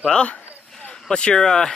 well, what's your uh,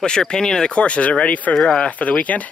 what's your opinion of the course? Is it ready for uh, for the weekend?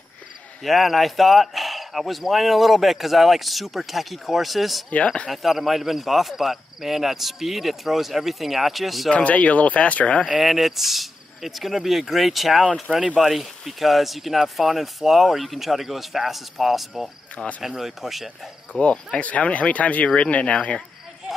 Yeah, and I thought I was whining a little bit because I like super techy courses. Yeah. I thought it might have been buff, but man, at speed it throws everything at you. It so comes at you a little faster, huh? and it's it's going to be a great challenge for anybody because you can have fun and flow, or you can try to go as fast as possible Awesome. and really push it. Cool. Thanks. How many how many times have you ridden it now here?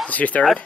This is your third,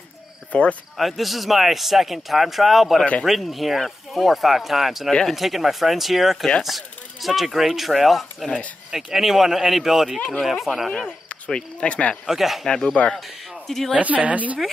or fourth? Uh, this is my second time trial, but Okay. I've ridden here four or five times, and I've Yeah. been taking my friends here because Yeah. it's such a great trail. And Nice. like anyone, any ability, you can really have fun out here. Sweet. Thanks, Matt. Okay. Matt Bubar. Did you like That's my fast. maneuver?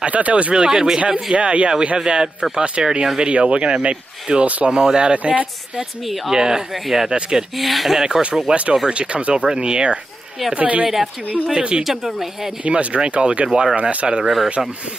I thought that was really good. Flying We have yeah yeah we have that for posterity on video. We're gonna make do a little slow mo of that I think. That's that's me all yeah over. yeah that's good. Yeah. And then of course Westover it just comes over in the air. Yeah, think probably he- right after me. think he- jumped over my head. He must drink all the good water on that side of the river or something.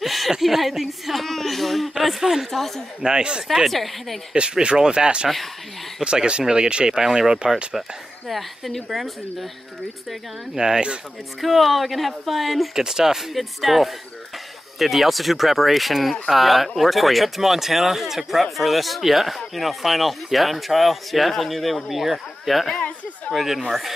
yeah, I think so. It was fun. It's awesome. Nice. Faster, Good. I think. It's, it's rolling fast, huh? Yeah. Looks like it's in really good shape. I only rode parts, but Yeah, the new berms and the, the roots they're gone. nice. It's cool. We're gonna have fun. Good stuff. Good stuff. Cool. stuff. Did the altitude preparation uh, work Took for a you? trip to Montana to prep for this, Yeah, you know, final Yeah. time trial. Series. Yeah. I knew they would be here, yeah. but it didn't work.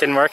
Didn't work.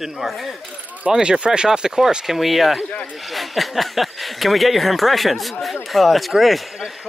Didn't work. As long as you're fresh off the course, can we uh, can we get your impressions? Oh, it's great.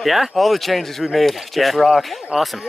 Yeah. All the changes we made just Yeah. rock. Awesome.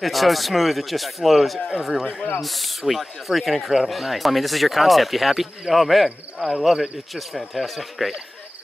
It's so smooth, it just flows everywhere. Sweet. Freaking incredible. Nice. I mean, this is your concept. You happy? Oh man, I love it. It's just fantastic. Great.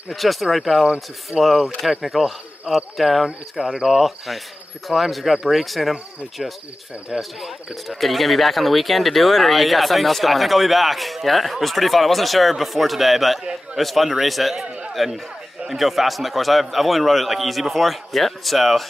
It's just the right balance of flow, technical, up, down. It's got it all. Nice. The climbs have got breaks in them. It just, it's fantastic. Good stuff. Good. You gonna be back on the weekend to do it, or you Uh, got yeah, I something think, else going on? I think on? I'll be back. Yeah. It was pretty fun. I wasn't sure before today, but it was fun to race it and and go fast on that course. I've, I've only rode it like easy before. Yeah. So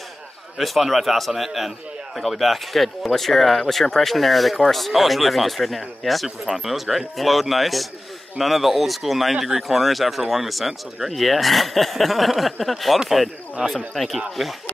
it was fun to ride fast on it, and I think I'll be back. Good. What's your uh, what's your impression there of the course? Oh, having, it's really having fun. just ridden it. Yeah. Super fun. It was great. Flowed nice. None of the old school 90 degree corners after a long descent, so it was great. Yeah. A lot of fun. Good. Awesome. Thank you.